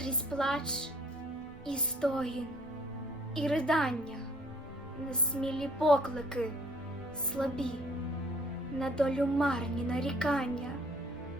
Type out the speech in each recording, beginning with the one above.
крізь плач і стогін, і ридання, несмілі поклики, слабі, на долю марні нарікання,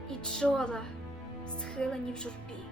і чола схилені в журбі.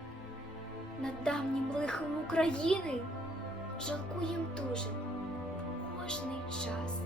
Над давнім лихом України жалкуєм дуже кожний час.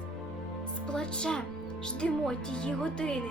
З плачем ждемо тії години,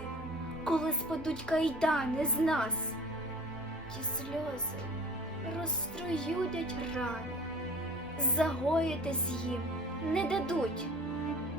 коли спадуть кайдани з нас. Ті сльози розстроюдять рани, загоїтись їм не дадуть,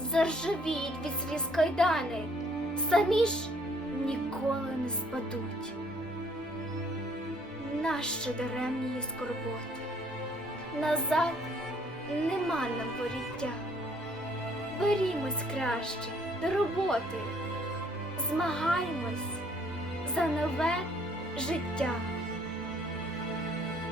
заржавіють від сліз кайдани, самі ж ніколи не спадуть. Нащо даремні скорботи? Назад нема нам поріття. Берімось краще до роботи, змагаємось за нове життя.